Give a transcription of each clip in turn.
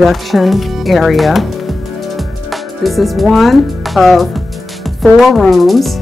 production area. This is one of four rooms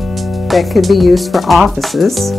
that could be used for offices.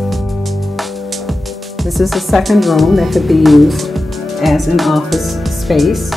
This is the second room that could be used as an office space.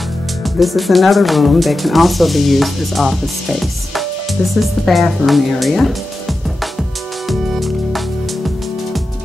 This is another room that can also be used as office space. This is the bathroom area.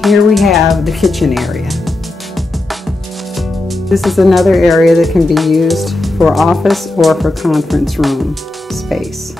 Here we have the kitchen area. This is another area that can be used for office or for conference room space.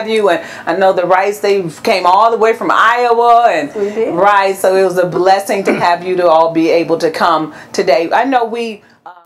Have you and I know the Wrights, they came all the way from Iowa and right so it was a blessing to have you to all be able to come today. I know we uh,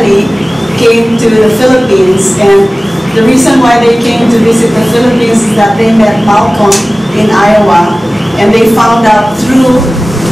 Stephanie came to the Philippines and the reason why they came to visit the Philippines is that they met Malcolm in Iowa and they found out through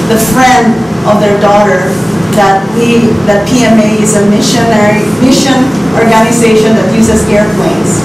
the friend of their daughter that we that PMA is a missionary mission organization that uses airplanes.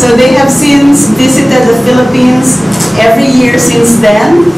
So they have since visited the Philippines every year since then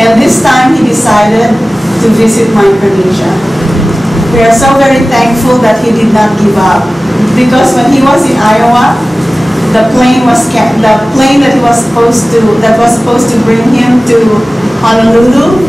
and this time he decided to visit Micronesia. We are so very thankful that he did not give up. Because when he was in Iowa, the plane was the plane that he was supposed to that was supposed to bring him to Honolulu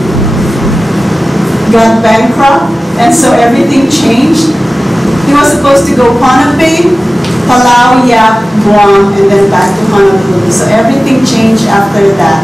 got bankrupt, and so everything changed. He was supposed to go Ponape, Palau, Yap, Guam, and then back to Honolulu. So everything changed after that.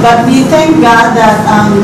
But we thank God that, um,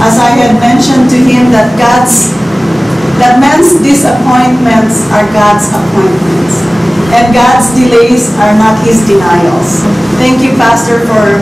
as I had mentioned to him, that God's that man's disappointments are God's appointments. and God's delays are not His denials. Thank you, Pastor, for,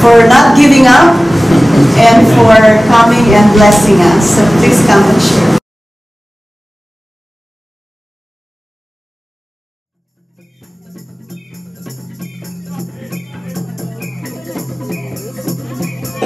for not giving up and for coming and blessing us. So please come and share.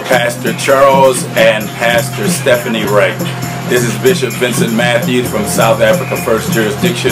Pastor Charles and Pastor Stephanie Wright. This is Bishop Vincent Matthews from South Africa First Jurisdiction.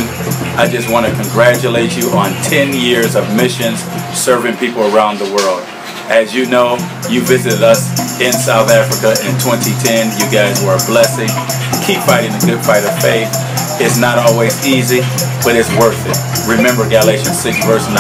I just want to congratulate you on 10 years of missions serving people around the world. As you know, you visited us in South Africa in 2010. You guys were a blessing. Keep fighting the good fight of faith. It's not always easy, but it's worth it. Remember Galatians 6 verse 9,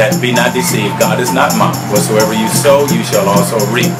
that be not deceived, God is not mocked. Whatsoever you sow, you shall also reap.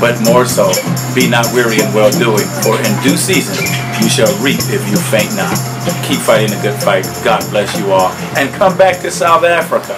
But more so, be not weary in well doing, for in due season you shall reap if you faint not. Keep fighting the good fight. God bless you all. And come back to South Africa.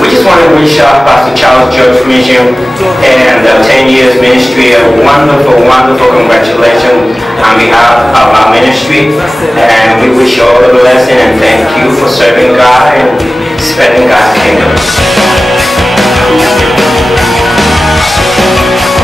We just want to wish uh, Pastor Charles George Mission and the 10 years ministry a wonderful, wonderful congratulations on behalf of our ministry. And we wish you all the blessing and thank you for serving God and spreading God's kingdom.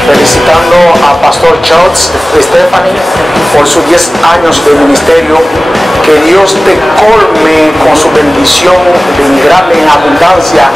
Felicitando a Pastor Charles Stephanie por sus 10 años de ministerio. Que Dios te colme con su bendición de grande en abundancia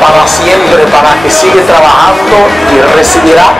para siempre, para que siga trabajando y recibirá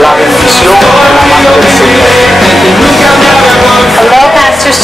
la bendición en la mano del Señor.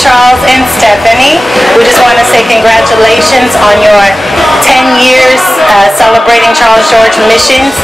Charles and Stephanie. We just want to say congratulations on your 10 years uh, celebrating Charles George Missions.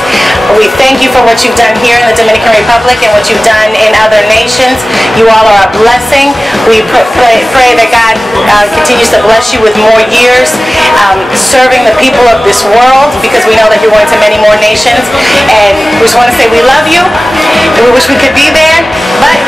We thank you for what you've done here in the Dominican Republic and what you've done in other nations. You all are a blessing. We pray, pray that God uh, continues to bless you with more years um, serving the people of this world because we know that you're going to many more nations. And we just want to say we love you and we wish we could be there. But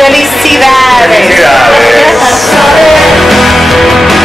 Felicidades. Thank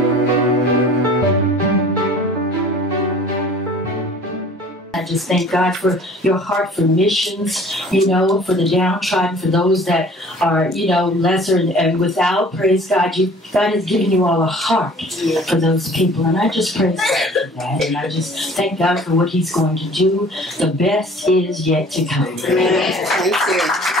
God for your heart for missions, you know, for the downtrodden, for those that are, you know, lesser and without. Praise God. You, God has given you all a heart for those people. And I just praise God for that. And I just thank God for what He's going to do. The best is yet to come. Thank you.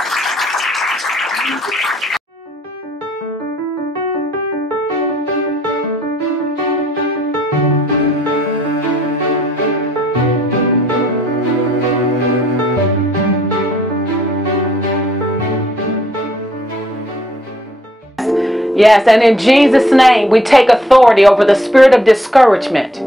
Yes, and in Jesus' name, we take authority over the spirit of discouragement.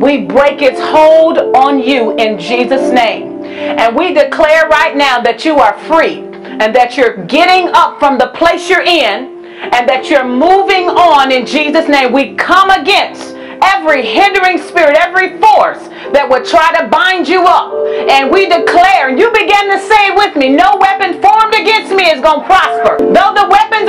We break its hold on you in Jesus' name. And we declare right now that you are free and that you're getting up from the place you're in and that you're moving on in Jesus' name. We come against every hindering spirit, every force that would try to bind you up. And we declare, and you begin to say with me, no weapon formed against me is going to prosper. Though the weapons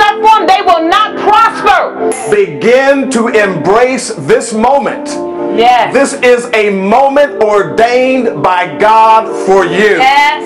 are formed, they will not prosper. Begin to embrace this moment. Yes. This is a moment ordained by God for you. Yes.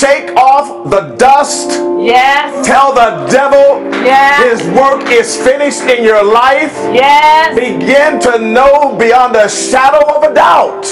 Shake off the dust. Yes. Tell the devil Yes. his work is finished in your life. Yes. Begin to know beyond a shadow of a doubt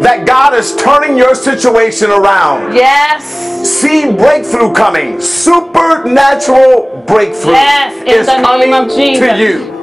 that God is turning your situation around. Yes. See breakthrough coming. Supernatural breakthrough Yes, is the name coming of Jesus. to you.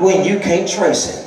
When you can't trace Him?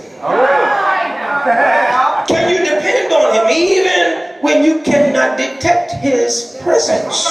Can you depend on Him even when you cannot detect His presence?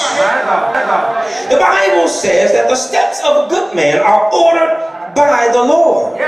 The Bible says that the steps of a good man are ordered by the Lord.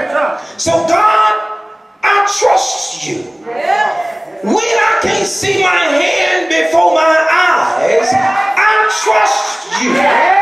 So God, I trust you. When I can't see my hand before my eyes, I trust you.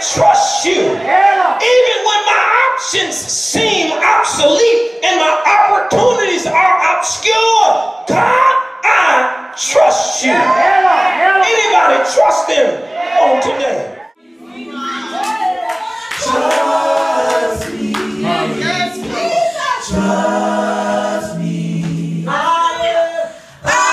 Trust you. Even when my options seem obsolete and my opportunities are obscure, God, I trust you. Anybody trust him on today?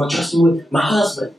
I'm gonna trust him with my husband,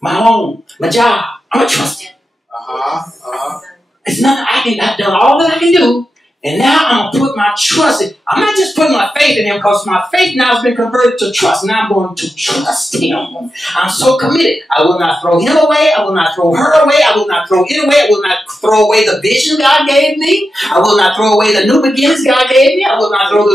my home, my job. I'm gonna trust him. Uh-huh. Uh-huh. It's nothing I can. I've done all that I can do, And now I'm gonna put my trust in. I'm not just putting my faith in him because my faith now has been converted to trust. Now I'm going to trust him. I'm so committed. I will not throw him away. I will not throw her away. I will not throw it away. I will not throw away the vision God gave me. I will not throw away the new beginnings God gave me. I will not throw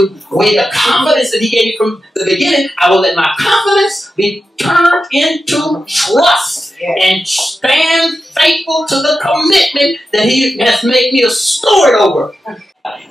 away the confidence that He gave me from the beginning. I will let my confidence be turned into trust and stand faithful to the commitment that He has made me a steward over.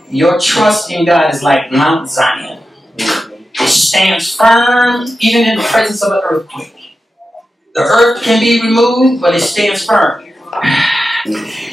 Your trust in God is like Mount Zion. It stands firm even in the presence of an earthquake. The earth can be removed, but it stands firm.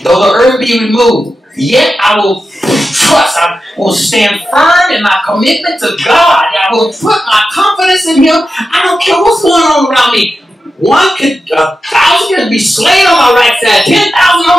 Though the earth be removed, yet I will trust. I will stand firm in my commitment to God. I will put my confidence in Him. I don't care what's going on around me. One could, a thousand could be slain on my right side, ten thousand on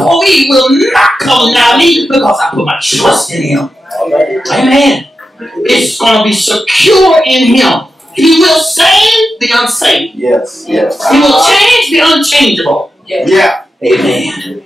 my right, but God told me He will not come down me because I put my trust in Him. Amen. It's going to be secure in Him. He will save the unsaved. Yes, yes. He will change the unchangeable. Yeah. Amen.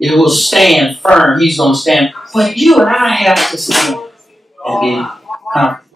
It will stand firm. He's going to stand. But you and I have to stand and be confident.